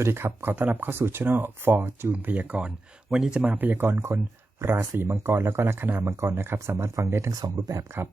สวัสดีครับ ขอต้อนรับเข้าสู่ช่อง Fortune พยากรณ์ วันนี้จะมาพยากรณ์คนราศีมังกรแล้วก็ลัคนามังกรนะครับ สามารถฟังได้ทั้ง 2 รูปแบบครับ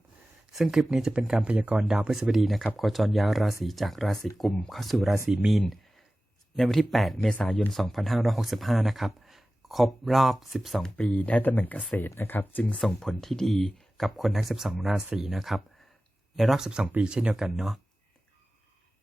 ซึ่งคลิปนี้จะเป็นการพยากรณ์ดาวพฤหัสบดีนะครับ โคจรย้ายราศีจากราศีกุม เข้าสู่ราศีมีน ในวันที่ 8 เมษายน 2565 นะครับ ครบรอบ 12 ปีได้ตำแหน่งเกษตรนะครับ จึงส่งผลที่ดีกับคนทั้ง 12 ราศีนะครับ ในรอบ 12 ปีเช่นเดียวกันเนาะ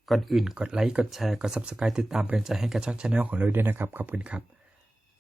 ก่อนอื่นกดไลค์กดแชร์กด subscribe ติดตามเป็นใจให้กับช่องชาแนลของเราด้วยนะครับ ขอบคุณครับ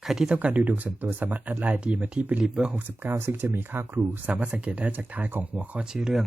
ใครที่ต้องการดูดวงส่วนตัวสามารถแอดไลน์ดีมาที่ believer 69 ซึ่งจะมีค่าครู สามารถสังเกตได้จากท้ายของหัวข้อชื่อเรื่อง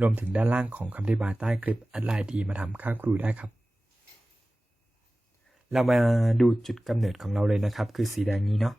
รวมถึงด้านล่างของคำอธิบายใต้คลิปแอดไลน์ดีมาทำค่าครูได้ครับ เรามาดูจุดกำเนิดของเราเลยนะครับ คือสีแดงนี้เนาะ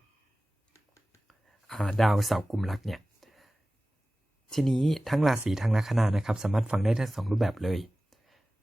าดาวเสาร์กลุ่มรักเนี่ยทีนี้ทั้งราศีทั้งลัคนานะครับ สามารถฟังได้ทั้งสองรูปแบบเลย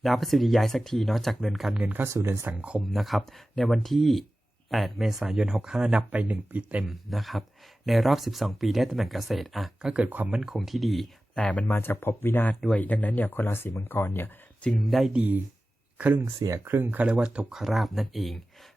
ดาวพฤหัสบดีย้ายสักทีเนาะจากเดือนการเงินเข้าสู่เดือนสังคมนะครับ ในวันที่ 8 เมษายน 65 นับไป 1 ปีเต็มนะครับ ในรอบ 12 ปีได้ตำแหน่งเกษตรอะก็เกิดความมั่นคงที่ดี แต่มันมาจากภพวินาศด้วย ดังนั้นเนี่ยคนราศีมังกรเนี่ยจึงได้ดีครึ่งเสียครึ่งเขาเรียกว่าทุกขราบนั่นเอง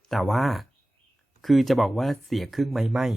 แต่ว่าคือจะบอกว่าเสียครึ่งไหมไม่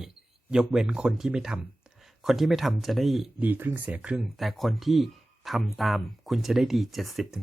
ยกเว้นคนที่ไม่ทำคนที่ไม่ทำจะได้ดีครึ่งเสียครึ่ง แต่คนที่ ทำตามคุณจะได้ดี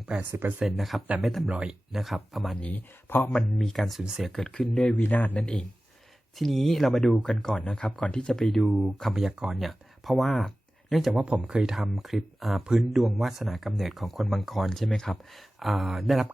70-80%นะครับ แต่ไม่ต่ำร้อยนะครับ ประมาณนี้ เพราะมันมีการสูญเสียเกิดขึ้นด้วยวินาศนั่นเอง ทีนี้เรามาดูกันก่อนนะครับ ก่อนที่จะไปดูคำพยากรณ์เนี่ย เพราะว่าเนื่องจากว่าผมเคยทำคลิปพื้นดวงวาสนากำเนิดของคนมังกรใช่ไหมครับได้รับ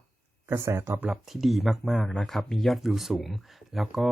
กระแสตอบรับที่ดีมากๆนะครับ มียอดวิวสูง แล้วก็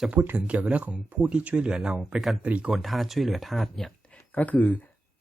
จะพูดถึงเกี่ยวกับเรื่องของผู้ที่ช่วยเหลือเราเป็นการตรีโกณธาตุช่วยเหลือธาตุเนี่ยก็คือ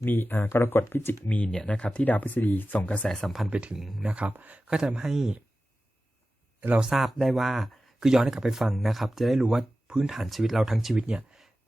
มีกรกฎพิจิกมีเนี่ยนะครับที่ดาวพฤษฎีส่งกระแสสัมพันธ์ไปถึงนะครับ ก็ทำให้เราทราบได้ว่าคือย้อนกลับไปฟังนะครับ จะได้รู้ว่าพื้นฐานชีวิตเราทั้งชีวิตเนี่ย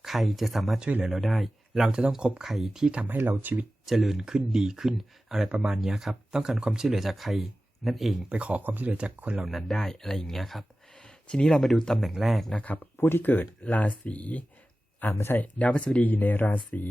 ใครจะสามารถช่วยเหลือเราได้ เราจะต้องคบใครที่ทำให้เราชีวิตเจริญขึ้นดีขึ้น อะไรประมาณนี้ครับต้องการความช่วยเหลือจากใครนั่นเองไปขอความช่วยเหลือจากคนเหล่านั้นได้อะไรอย่างเงี้ยครับ ทีนี้เรามาดูตำแหน่งแรกนะครับ ผู้ที่เกิดราศีอ่าไม่ใช่ดาวพฤหัสบดีอยู่ในราศี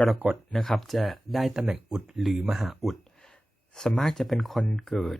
กรกฎนะครับจะได้ตำแหน่งอุดหรือมหาอุดสมากจะเป็นคนเกิด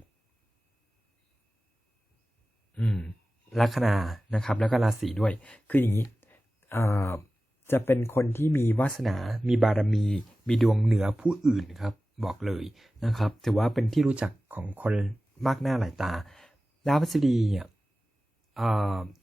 อืมลัคนานะครับ แล้วก็ราศีด้วย คืออย่างนี้จะเป็นคนที่มีวาสนา มีบารมี มีดวงเหนือผู้อื่นครับ บอกเลยนะครับ ถือว่าเป็นที่รู้จักของคนมากหน้าหลายตา ดาวพฤหัสบดีเนี่ย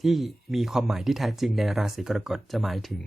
ที่มีความหมายที่แท้จริงในราศีกรกฎจะหมายถึง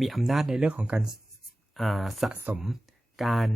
มีอำนาจในเรื่องของการ สะสมการ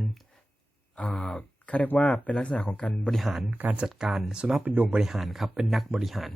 เขาเรียกว่าเป็นลักษณะของการบริหารการจัดการส่วนมากเป็นดวงบริหารครับเป็นนักบริหาร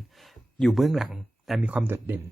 อยู่เบื้องหลังแต่มีความโดดเด่น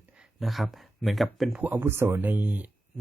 นะครับ เหมือนกับเป็นผู้อาวุโสใน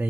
ใน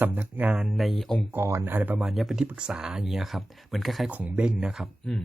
สำนักงานในองค์กรอะไรประมาณนี้เป็นที่ปรึกษาอย่างเงี้ยครับเหมือนคล้ายๆของเบ้งนะครับ อืม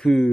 คือ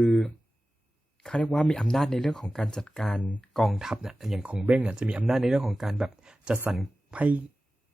เขาเรียกว่ามีอำนาจในเรื่องของการจัดการกองทัพเนี่ยอย่างของเบ้งเนี่ยจะมีอำนาจในเรื่องของการแบบจัดสรรไพ่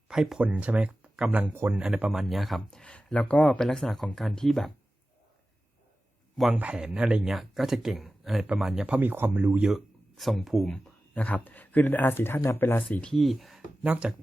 ไพ่พลใช่ไหม กำลังพลอะไรประมาณนี้ครับ แล้วก็เป็นลักษณะของการที่แบบ วางแผนอะไรเงี้ย ก็จะเก่งอะไรประมาณนี้เพราะมีความรู้เยอะทรงภูมินะครับ คือราศีธาตุน้ำเป็นราศีที่นอกจาก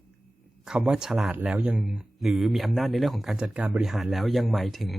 คำว่าฉลาดแล้วยังหรือมีอำนาจในเรื่องของการจัดการบริหารแล้วยังหมายถึง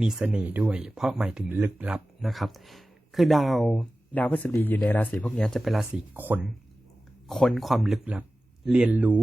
มีเสน่ห์ด้วย เพราะหมายถึงลึกลับนะครับ คือดาวดาวพฤหัสบดีอยู่ในราศีพวกนี้จะเป็นราศีค้นค้นความลึกลับ เรียนรู้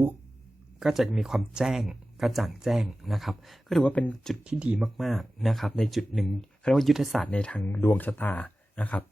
ก็จะมีความแจ้ง กระจ่างแจ้งนะครับ ก็ถือว่าเป็นจุดที่ดีมากๆนะครับ ในจุดหนึ่งเขาเรียกว่ายุทธศาสตร์ในทางดวงชะตานะครับ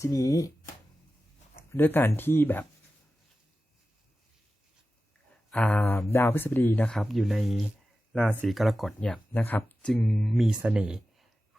ทีนี้ด้วยการที่แบบดาวพฤษภดีนะครับ อยู่ในราศีกรกฎเนี่ยนะครับ จึงมีสเสน่ห์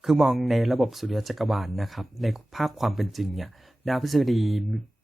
คือมองในระบบสุริยจักรวาลนนะครับ ในภาพความเป็นจริงเนี่ยดาวพฤษภดี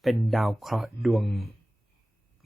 เป็นดาวเคราะห์ดวง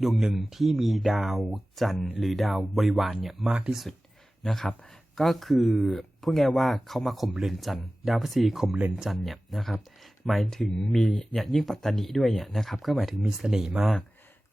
ดวงหนึ่งที่มีดาวจันทร์หรือดาวบริวารเนี่ยมากที่สุดนะครับ ก็คือพูดง่ายว่าเขามาข่มเรือนจันทร์ดาวพฤหัสข่มเรือนจันทร์เนี่ยนะครับ หมายถึงมีเนี่ยยิ่งปัตตานีด้วยเนี่ยนะครับ ก็หมายถึงมีเสน่ห์มาก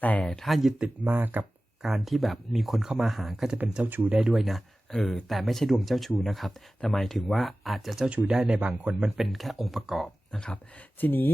แต่ถ้ายึดติดมากกับการที่แบบมีคนเข้ามาหาก็จะเป็นเจ้าชู้ได้ด้วยนะเออแต่ไม่ใช่ดวงเจ้าชู้นะครับ แต่หมายถึงว่าอาจจะเจ้าชู้ได้ในบางคนมันเป็นแค่องค์ประกอบนะครับ ทีนี้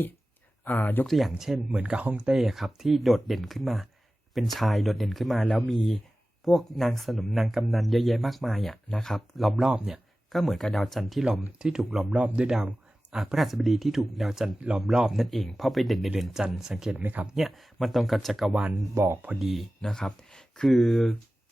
ยกตัวอย่างเช่น เหมือนกับฮ่องเต้ครับที่โดดเด่นขึ้นมา เป็นชายโดดเด่นขึ้นมา แล้วมีพวกนางสนมนางกำนันเยอะแยะมากมายอะนะครับล้อมรอบเนี่ยก็เหมือนกับดาวจันทร์ที่ล้อมที่ถูกล้อมรอบด้วยดาวอ่าพฤหัสบดีที่ถูกดาวจันทร์ล้อมรอบนั่นเอง เพราะไปเด่นในเรือนจันทร์สังเกตไหมครับเนี่ยมันตรงกับจักรวาลบอกพอดีนะครับ คือ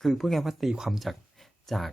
คือพูดง่ายว่าตีความจากจาก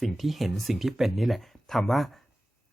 สิ่งที่เห็นสิ่งที่เป็นนี่แหละถามว่า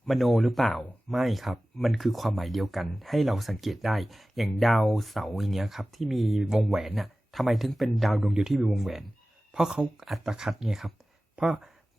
มโนหรือเปล่าไม่ครับ มันคือความหมายเดียวกันให้เราสังเกตได้อย่างดาวเสาอย่างเงี้ยครับที่มีวงแหวนน่ะ ทำไมถึงเป็นดาวดวงเดียวที่มีวงแหวน เพราะเขาอัตคัดไงครับ เพราะ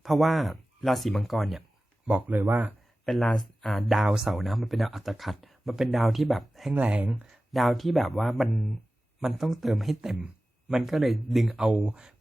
เพราะว่าราศีมังกรเนี่ยบอกเลยว่าเป็นราาดาวเสาร์นะมันเป็นดาวอัตคัด มันเป็นดาวที่แบบแห้งแล้ง ดาวที่แบบว่ามันมันต้องเติมให้เต็ม มันก็เลยดึงเอา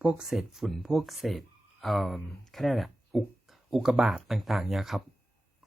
พวกเศษฝุ่นพวกเศษเอ่อแค่นั้นแหละอุกอุกบาตต่างๆเนี่ยครับ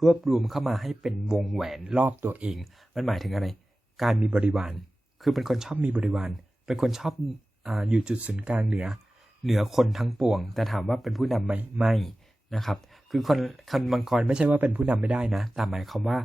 รวบรวมเข้ามาให้เป็นวงแหวนรอบตัวเอง มันหมายถึงอะไร การมีบริวาร คือเป็นคนชอบมีบริวาร เป็นคนชอบออยู่จุดศูนย์กลางเหนือ เหนือคนทั้งปวง แต่ถามว่าเป็นผู้นำไหมไม่นะครับ คือคนคนมังกรไม่ใช่ว่าเป็นผู้นำไม่ได้นะ แต่หมายความว่า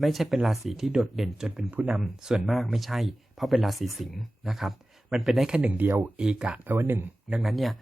ไม่ใช่เป็นราศีที่โดดเด่นจนเป็นผู้นำส่วนมากไม่ใช่ เพราะเป็นราศีสิงห์นะครับ มันเป็นได้แค่หนึ่งเดียว เอกะแปลว่าหนึ่งดังนั้นเนี่ย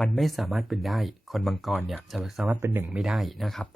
มันไม่สามารถเป็นได้ คนมังกรเนี่ยจะสามารถเป็นหนึ่งไม่ได้นะครับ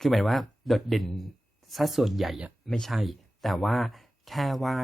คือหมายว่าโดดเด่นสัดส่วนใหญ่ไม่ใช่ แต่ว่าแค่ว่า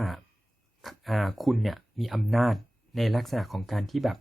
คุณเนี่ยมีอำนาจในลักษณะของการที่แบบ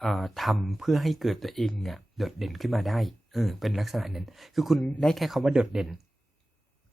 เอ่อทำเพื่อให้เกิดตัวเองอะโดดเด่นขึ้นมาได้เออเป็นลักษณะนั้น คือคุณได้แค่คำว่าโดดเด่น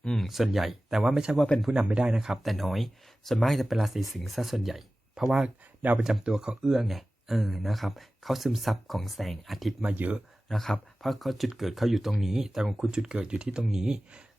อืมส่วนใหญ่ แต่ว่าไม่ใช่ว่าเป็นผู้นำไม่ได้นะครับ แต่น้อย ส่วนมากจะเป็นราศีสิงห์ซะส่วนใหญ่ เพราะว่าดาวประจำตัวเขาเอื้อไงเออนะครับเขาซึมซับของแสงอาทิตย์มาเยอะนะครับ เพราะเขาจุดเกิดเขาอยู่ตรงนี้ แต่ของคุณจุดเกิดอยู่ที่ตรงนี้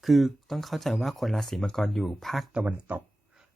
คือต้องเข้าใจว่าคนราศีมังกรอยู่ภาคตะวันตก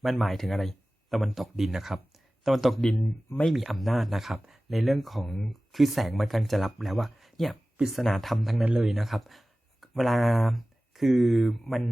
มันหมายถึงอะไร ตะวันตกดินนะครับ ตะวันตกดินไม่มีอำนาจนะครับ ในเรื่องของคือแสงมันกำลังจะรับแล้วว่าเนี่ยปริศนาธรรมทั้งนั้นเลยนะครับ เวลาคือมัน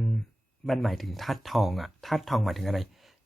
มันหมายถึงธาตุทองอะธาตุทองหมายถึงอะไร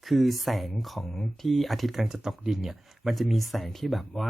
คือแสงของที่อาทิตย์กำลังจะตกดินเนี่ย มันจะมีแสงที่แบบว่า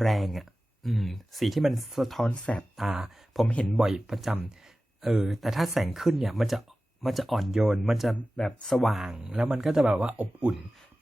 แรงอะ่ะอืม สีที่มันสะท้อนแสบตา ผมเห็นบ่อยประจำเออ แต่ถ้าแสงขึ้นเนี่ย มันจะ มันจะอ่อนโยน มันจะแบบสว่าง แล้วมันก็จะแบบว่าอบอุ่น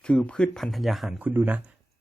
คือพืชพันธัญญาหารคุณดูนะ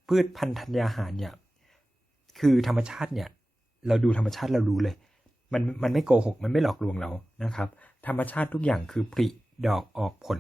พืชพันธัญญาหารเนี่ย คือธรรมชาติเนี่ย เราดูธรรมชาติเรารู้เลย มันมันไม่โกหก มันไม่หลอกลวงเรานะครับ ธรรมชาติทุกอย่างคือผลิดอกออกผล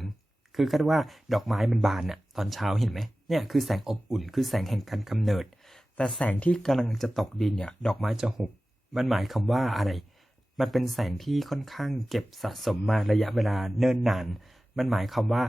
คือก็ว่าดอกไม้มันบานน่ะ ตอนเช้าเห็นไหมเนี่ยคือแสงอบอุ่น คือแสงแห่งการกำเนิด แต่แสงที่กำลังจะตกดินเนี่ย ดอกไม้จะหุบ มันหมายคำว่าอะไร มันเป็นแสงที่ค่อนข้างเก็บสะสมมาระยะเวลาเนิ่นนาน มันหมายคำว่า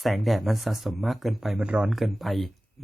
แสงแดดมันสะสมมากเกินไป มันร้อนเกินไป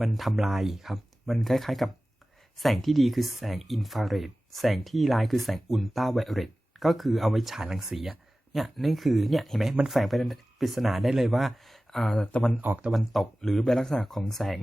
มันทำลายครับ มันคล้ายๆกับแสงที่ดีคือแสงอินฟราเรด แสงที่ร้ายคือแสงอุลตราไวโอเลต ก็คือเอาไว้ฉายรังสีเนี่ยนี่คือเนี่ยเห็นไหมมันแฝงไปในปริศนาได้เลยว่าตะวันออกตะวันตก หรือเป็นลักษณะของแสง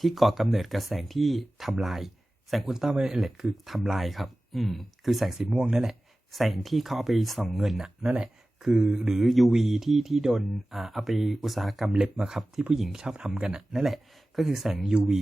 ที่ก่อกำเนิดกับแสงที่ทำลาย แสงอุลตราไวโอเลตคือทำลายครับ อืม คือแสงสีม่วงนั่นแหละ แสงที่เขาเอาไปส่องเงินน่ะ นั่นแหละ คือหรือ UV ที่ที่โดนอ่าเอาไปอุตสาหกรรมเล็บมาครับ ที่ผู้หญิงชอบทำกันน่ะ นั่นแหละ ก็คือแสง UV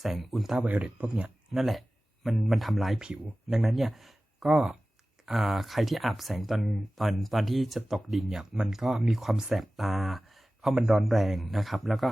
แสงอุลตราไวโอเลตพวกเนี้ย นั่นแหละ มันมันทำร้ายผิว ดังนั้นเนี่ย ก็ใครที่อาบแสงตอนตอนตอนที่จะตกดินเนี่ย มันก็มีความแสบตา เพราะมันร้อนแรงนะครับ แล้วก็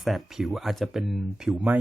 แสบผิวอาจจะเป็นผิวไหม้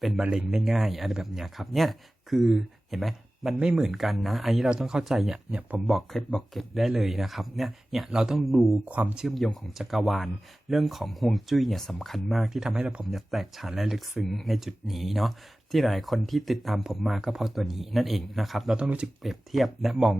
เป็นมะเร็งได้ง่ายอะไรแบบนี้ครับ เนี่ย คือเห็นไหม มันไม่เหมือนกันนะ อันนี้เราต้องเข้าใจเนี่ยเนี่ยผมบอกเคล็ดบอกเก็ดได้เลยนะครับเนี่ยเนี่ยเราต้องดูความเชื่อมโยงของจักรวาล เรื่องของห่วงจุ้ยเนี่ยสำคัญมากที่ทำให้เราผมเนี่ยแตกฉานและลึกซึ้งในจุดนี้เนาะที่หลายคนที่ติดตามผมมาก็เพราะตัวนี้นั่นเองนะครับ เราต้องรู้จักเปรียบเทียบและมอง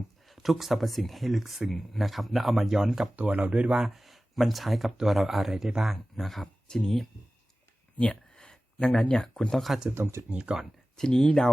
ทุกสรรพสิ่งให้ลึกซึ้งนะครับ และเอามาย้อนกับตัวเราด้วยว่า มันใช้กับตัวเราอะไรได้บ้างนะครับ ทีนี้เนี่ยดังนั้นเนี่ยคุณต้องเข้าใจตรงจุดนี้ก่อน ทีนี้เรา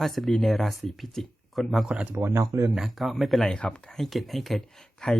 พระศัดีในราศีพิจิกคนบางคนอาจจะบอกว่านอกเรื่องนะ ก็ไม่เป็นไรครับ ให้เก็ตให้เครใคร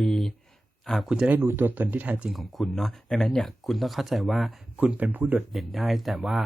คุณจะได้รู้ตัวตนที่แท้จริงของคุณเนาะดังนั้นเนี่ยคุณต้องเข้าใจว่าคุณเป็นผู้โดดเด่นได้ แต่ว่า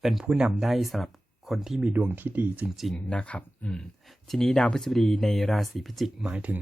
เป็นผู้นำได้สำหรับคนที่มีดวงที่ดีจริง ๆ นะครับอืมทีนี้ดาวพฤษภดีในราศีพิจิกหมายถึง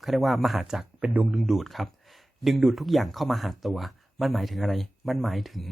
เขาเรียกว่ามหาจักรเป็นดวงดึงดูดครับ ดึงดูดทุกอย่างเข้ามาหาตัว มันหมายถึงอะไร มันหมายถึง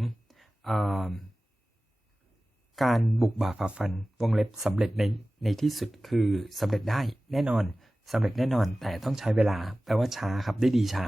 การบุกบ่าฝ่าฟันวงเล็บสำเร็จในในที่สุดคือสำเร็จได้แน่นอนสำเร็จแน่นอนแต่ต้องใช้เวลาแปลว่าช้าครับได้ดีช้า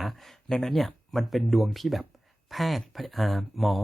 ดังนั้นเนี่ยมันเป็นดวงที่แบบแพทย์หมอ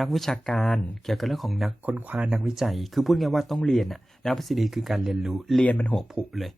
นักวิชาการเกี่ยวกับเรื่องของนักค้นคว้านักวิจัย คือพูดง่ายว่าต้องเรียนอะดาวพฤษฎีคือการเรียนรู้เรียนมันหัวผุเลย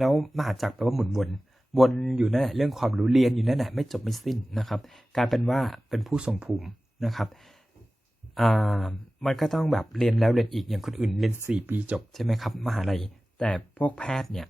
แล้วมหาจักรแปลว่าหมุนวนวนอยู่นั่นแหละเรื่องความรู้เรียนอยู่นั่นแหละไม่จบไม่สิ้นนะครับกลายเป็นว่าเป็นผู้ทรงภูมินะครับ อ่ามันก็ต้องแบบเรียนแล้วเรียนอีกอย่างคนอื่นเรียน 4 ปีจบใช่ไหมครับมหาลัย แต่พวกแพทย์เนี่ย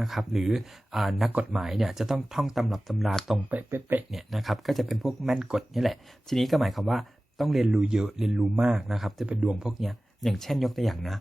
นะครับหรืออนักกฎหมายเนี่ยจะต้องท่องตำรับตำราตรงเป๊ะๆเนี่ยนะครับก็จะเป็นพวกแม่นกฎนี่แหละ ทีนี้ก็หมายความว่าต้องเรียนรู้เยอะเรียนรู้มากนะครับ จะเป็นดวงพวกเนี้ยอย่างเช่นยกตัวอย่างนะ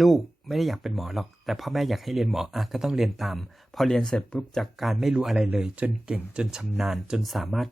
ลูกไม่ได้อยากเป็นหมอหรอก แต่พ่อแม่อยากให้เรียนหมออะก็ต้องเรียนตาม พอเรียนเสร็จปุ๊บจากการไม่รู้อะไรเลย จนเก่งจนชำนาญจนสามารถ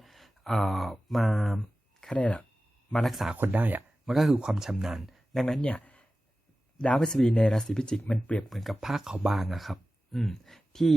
มา เขาเรียกอะมารักษาคนได้อะมันก็คือความชำนาญ ดังนั้นเนี่ยดาวพฤษฎีในราศีพิจิกมันเปรียบเหมือนกับผ้าขาวบางอะครับ อืม ที่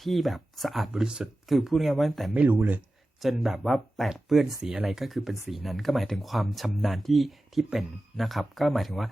ที่แบบสะอาดบริสุทธิ์คือพูดง่ายๆว่าแต่ไม่รู้เลย จนแบบว่าแปดเปื้อนสีอะไรก็คือเป็นสีนั้น ก็หมายถึงความชำนาญที่ที่เป็นนะครับ ก็หมายถึงว่า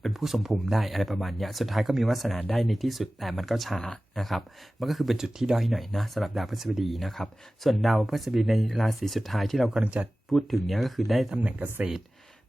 เป็นผู้สมภูมิได้อะไรประมาณนี้สุดท้ายก็มีวาสนาได้ในที่สุดแต่มันก็ช้านะครับ มันก็คือเป็นจุดที่ด้อยหน่อยนะสำหรับดาวพฤษฎีนะครับ ส่วนดาวพฤษฎีในราศีสุดท้ายที่เรากำลังจะพูดถึงเนี้ยก็คือได้ตำแหน่งเกษตร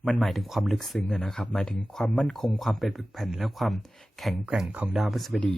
มันหมายถึงความลึกซึ้งนะครับ หมายถึงความมั่นคงความเป็นปึกแผ่น และความแข็งแกร่งของดาวพฤษฎี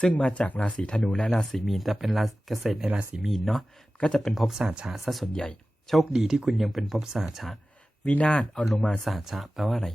ซึ่งมาจากราศีธนูและราศีมีน แต่เป็นราศีเกษตรในราศีมีนเนาะก็จะเป็นภพศาสตร์ชาซะส่วนใหญ่ โชคดีที่คุณยังเป็นภพศาสตร์ชาวินาศเอาลงมาศาสตร์ชาแปลว่าอะไร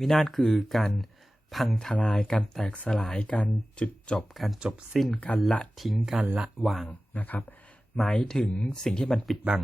วินาศคือการพังทลาย การแตกสลาย การจุดจบ การจบสิ้น การละทิ้ง การละวางนะครับ หมายถึงสิ่งที่มันปิดบัง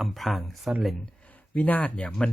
อำพรางซ่อนเลนวินาศเนี่ยมัน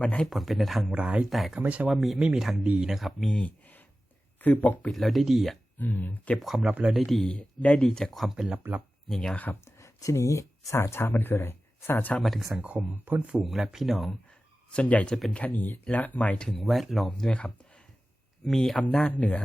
มันให้ผลเป็นในทางร้าย แต่ก็ไม่ใช่ว่ามีไม่มีทางดีนะครับ มี คือปกปิดแล้วได้ดีอะอืมเก็บความลับแล้วได้ดี ได้ดีจากความเป็นลับๆอย่างเงี้ยครับ ทีนี้สาชามันคืออะไรสาชามาถึงสังคมเพื่อนฝูงและพี่น้อง ส่วนใหญ่จะเป็นแค่นี้และหมายถึงแวดล้อมด้วยครับ มีอำนาจเหนือ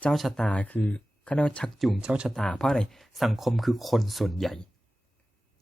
เจ้าชะตาคือเขาเรียกว่าชักจูงเจ้าชะตา เพราะอะไรสังคมคือคนส่วนใหญ่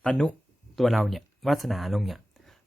ตนุตัวเราเนี่ยวาสนาลงเนี่ย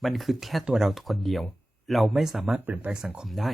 มันคือแค่ตัวเราคนเดียว เราไม่สามารถเปลี่ยนแปลงสังคมได้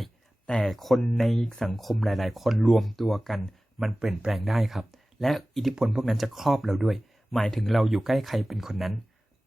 แต่คนในสังคมหลาย ๆ คนรวมตัวกัน มันเปลี่ยนแปลงได้ครับ และอิทธิพลพวกนั้นจะครอบเราด้วย หมายถึงเราอยู่ใกล้ใครเป็นคนนั้น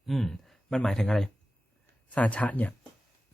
อืม มันหมายถึงอะไร สาชะเนี่ย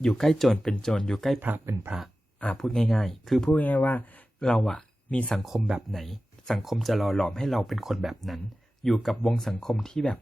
อยู่ใกล้โจรเป็นโจรอยู่ใกล้พระเป็นพระ อ่าพูดง่าย ๆ คือพูดง่ายๆว่าเราอะมีสังคมแบบไหน สังคมจะหล่อหลอมให้เราเป็นคนแบบนั้น อยู่กับวงสังคมที่แบบ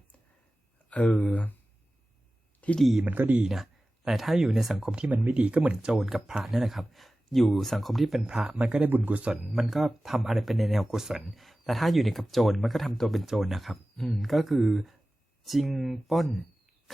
เออที่ดีมันก็ดีนะ แต่ถ้าอยู่ในสังคมที่มันไม่ดีก็เหมือนโจรกับพระนั่นแหละครับ อยู่สังคมที่เป็นพระมันก็ได้บุญกุศล มันก็ทำอะไรเป็นในแนวกุศล แต่ถ้าอยู่ในกับโจรมันก็ทำตัวเป็นโจรนะครับ อืมก็คือจริงป้น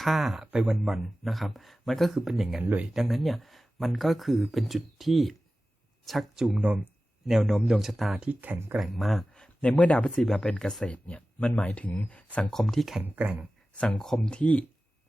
ฆ่าไปวันๆนะครับ มันก็คือเป็นอย่างนั้นเลย ดังนั้นเนี่ยมันก็คือเป็นจุดที่ชักจูงนมแนวโน้มดวงชะตาที่แข็งแกร่งมาก ในเมื่อดาวพฤหัสบดีเป็นเกษตรเนี่ยมันหมายถึงสังคมที่แข็งแกร่ง สังคมที่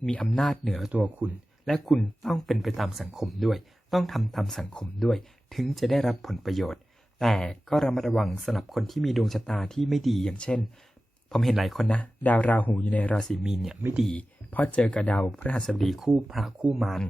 มีอำนาจเหนือตัวคุณ และคุณต้องเป็นไปตามสังคมด้วย ต้องทำตามสังคมด้วย ถึงจะได้รับผลประโยชน์ แต่ก็ระมัดระวังสำหรับคนที่มีดวงชะตาที่ไม่ดีอย่างเช่น ผมเห็นหลายคนนะ ดาวราหูอยู่ในราศีมีนเนี่ยไม่ดีเพราะเจอกับดาวพฤหัสบดีคู่พระคู่มาร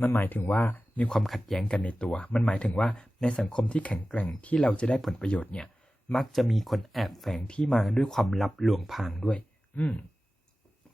มันหมายถึงว่ามีความขัดแย้งกันในตัว มันหมายถึงว่าในสังคมที่แข็งแกร่งที่เราจะได้ผลประโยชน์เนี่ย มักจะมีคนแอบแฝงที่มาด้วยความลับลวงพางด้วย อืม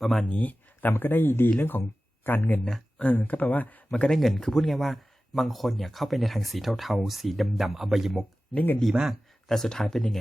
ประมาณนี้ แต่มันก็ได้ดีเรื่องของการเงินนะ เออ ก็แปลว่ามันก็ได้เงิน คือพูดง่ายว่า บางคนเนี่ยเข้าไปในทางสีเทาๆ สีดำๆอบายมุกได้เงินดีมาก แต่สุดท้ายเป็นยังไง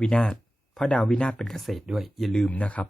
วินาศ เพราะดาววินาศเป็นเกษตรด้วยอย่าลืมนะครับ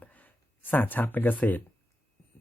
ศาสตร์ชาเป็นเกษตร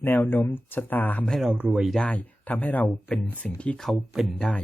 แนวโน้มชะตาทำให้เรารวยได้ทำให้เราเป็นสิ่งที่เขาเป็นได้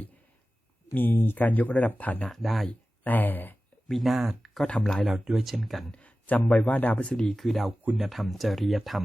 มีการยกระดับฐานะได้ แต่วินาศก็ทำร้ายเราด้วยเช่นกันจำไว้ว่าดาวพฤษฎีคือดาวคุณธรรมจริยธรรม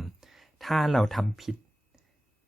ถ้าเราทำผิด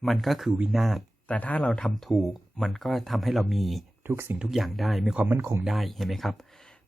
มันก็คือวินาศแต่ถ้าเราทำถูกมันก็ทำให้เรามีทุกสิ่งทุกอย่างได้ มีความมั่นคงได้เห็นไหมครับ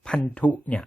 พันธุเนี่ย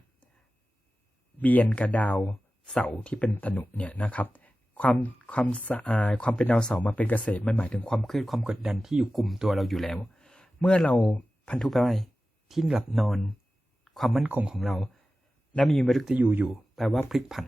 เบียนกับดาวเสาที่เป็นตนุเนี่ยนะครับความความสะอาดความเป็นดาวเสามาเป็นเกษตรมันหมายถึงความเครียดความกดดันที่อยู่กลุ่มตัวเราอยู่แล้ว เมื่อเราพันธุไปไที่หลับนอน ความมั่นคงของเรา แล้วมีมฤตยูอยู่แปลว่าพลิกผัน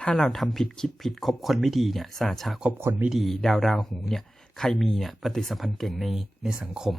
ถ้าเราทำผิดคิดผิดคบคนไม่ดีเนี่ยสาชาคบคนไม่ดี ดาวราหูเนี่ยใครมีเนี่ยปฏิสัมพันธ์เก่งในในสังคม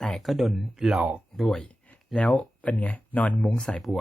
แต่ก็โดนหลอกด้วย แล้วเป็นไงนอนมุ้งสายบัว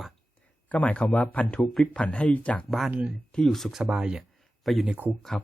ก็หมายความว่าพันธุพลิกผันให้จากบ้านที่อยู่สุขสบายเนี่ยไปอยู่ในคุกครับ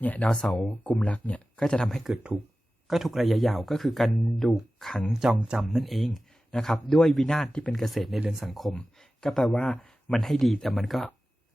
เนี่ยดาวเสาร์กุมรักเนี่ยก็จะทำให้เกิดทุกข์ก็ทุกระยะยาวก็คือการดูขังจองจำนั่นเองนะครับด้วยวินาศที่เป็นเกษตรในเรือนสังคม ก็แปลว่ามันให้ดีแต่มันก็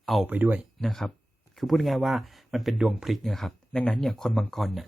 เอาไปด้วยนะครับ คือพูดง่ายว่ามันเป็นดวงพลิกนะครับ ดังนั้นเนี่ยคนมังกรเนี่ย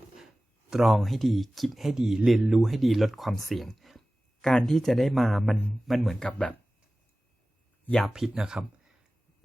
ตรองให้ดีคิดให้ดีเรียนรู้ให้ดีลดความเสี่ยง การที่จะได้มามันมันเหมือนกับแบบ ยาพิษนะครับ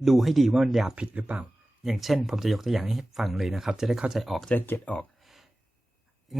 ดูให้ดีว่ามันยาพิษหรือเปล่า อย่างเช่น ผมจะยกตัวอย่างให้ฟังเลยนะครับ จะได้เข้าใจออกจะได้เก็ตออก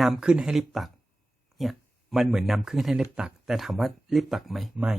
น้ำขึ้นให้รีบตัก เนี่ยมันเหมือนน้ำขึ้นให้รีบตัก แต่ถามว่ารีบตักไหมไม่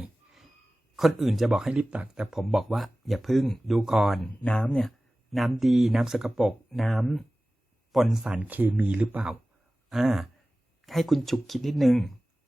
คนอื่นจะบอกให้รีบตัก แต่ผมบอกว่าอย่าพึ่งดูก่อน น้ำเนี่ยน้ำดีน้ำสกปรกน้ำปนสารเคมีหรือเปล่าอ่าให้คุณฉุกคิดนิดนึง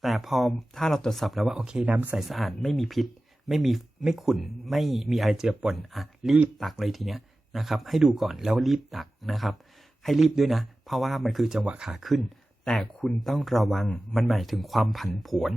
แต่พอถ้าเราตรวจสอบแล้วว่าโอเค น้ำใสสะอาดไม่มีพิษ ไม่มีไม่ขุ่นไม่มีอะไรเจือปนอะรีบตักเลยทีเนี้ยนะครับให้ดูก่อนแล้วรีบตักนะครับ ให้รีบด้วยนะ เพราะว่ามันคือจังหวะขาขึ้น แต่คุณต้องระวังมันหมายถึงความผันผวน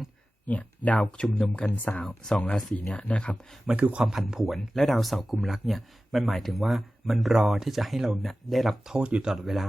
เนี่ยดาวชุมนุมกันสาวสองราศีเนี่ยนะครับมันคือความผันผวนและดาวเสาร์กุมรักเนี่ยมันหมายถึงว่ามันรอที่จะให้เราเนี่ยได้รับโทษอยู่ตลอดเวลา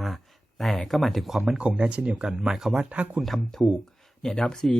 แต่ก็หมายถึงความมั่นคงได้เช่นเดียวกัน หมายความว่าถ้าคุณทำถูกเนี่ยดาวสี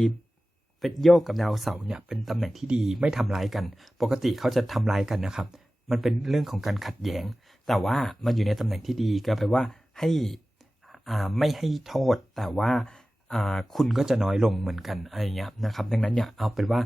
เป็นโยกกับดาวเสาร์เนี่ยเป็นตำแหน่งที่ดีไม่ทำร้ายกัน ปกติเขาจะทำร้ายกันนะครับ มันเป็นเรื่องของการขัดแย้ง แต่ว่ามันอยู่ในตำแหน่งที่ดีก็แปลว่าให้อ่าไม่ให้โทษ แต่ว่าอ่าคุณก็จะน้อยลงเหมือนกันอะไรเงี้ยนะครับ ดังนั้นเนี่ยเอาเป็นว่า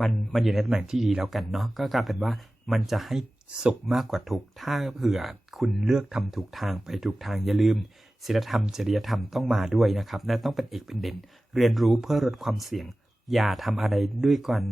มันมันอยู่ในตำแหน่งที่ดีแล้วกันเนาะก็กลายเป็นว่ามันจะให้สุขมากกว่าทุกถ้าเผื่อคุณเลือกทำถูกทางไปถูกทางอย่าลืมศีลธรรมจริยธรรมต้องมาด้วยนะครับและต้องเป็นเอกเป็นเด่น เรียนรู้เพื่อลดความเสี่ยง อย่าทำอะไรด้วยการ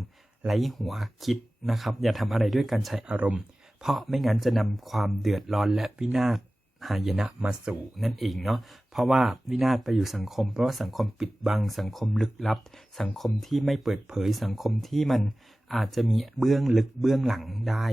ไหลหัวคิดนะครับ อย่าทำอะไรด้วยการใช้อารมณ์ เพราะไม่งั้นจะนำความเดือดร้อนและวินาศหายนะมาสู่นั่นเองเนาะ เพราะว่าวินาศไปอยู่สังคม เพราะสังคมปิดบัง สังคมลึกลับ สังคมที่ไม่เปิดเผย สังคมที่มันอาจจะมีเบื้องลึกเบื้องหลังได้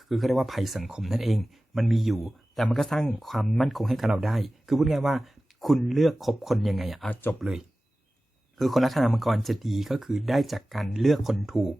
คือเขาเรียกว่าภัยสังคมนั่นเอง มันมีอยู่ แต่มันก็สร้างความมั่นคงให้กับเราได้ คือพูดง่ายว่า คุณเลือกคบคนยังไงอะจบเลย คือคนลัคนามังกรจะดีก็คือได้จากการเลือกคนถูก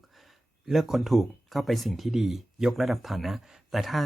เลือกคนถูกก็ไปสิ่งที่ดี ยกระดับฐานะ แต่ถ้า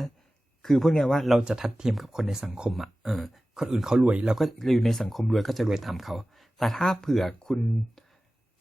คือพูดง่ายว่าเราจะทัดเทียมกับคนในสังคมอะ่ะเออคนอื่นเขารวยเราก็เราอยู่ในสังคมรวยก็จะรวยตามเขา แต่ถ้าเผื่อคุณ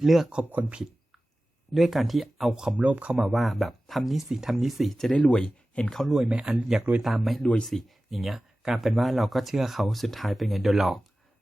เลือกคบคนผิด ด้วยการที่เอาความโลภเข้ามาว่าแบบทำนี้สิทำนี้สิจะได้รวย เห็นเขารวยไหมอันอยากรวยตามไหมรวยสิอย่างเงี้ยกลารเป็นว่าเราก็เชื่อเขาสุดท้ายเป็นไงโดนหลอก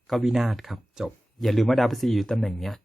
ก็วินาศครับจบ อย่าลืมว่าดาวพฤหัสอยู่ตำแหน่งเนี้ย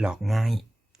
หลอกง่าย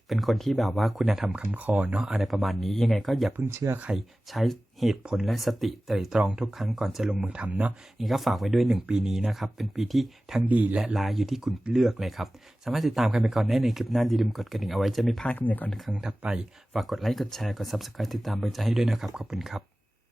เป็นคนที่แบบว่าคุณธรรมคำคอเนาะอะไรประมาณนี้ ยังไงก็อย่าเพิ่งเชื่อใครใช้เหตุผลและสติไตร่ตรองทุกครั้งก่อนจะลงมือทำเนาะนี่ก็ฝากไว้ด้วย 1 ปีนี้นะครับ เป็นปีที่ทั้งดีและร้ายอยู่ที่คุณเลือกเลยครับ สามารถติดตามกันไปก่อนได้ในคลิปหน้าอย่าลืมกดกระดิ่งเอาไว้จะไม่พลาดคลิปในก่อนครั้งถัดไป ฝากกดไลค์กดแชร์กด subscribe ติดตามเป็นใจให้ด้วยนะครับขอบคุณครับ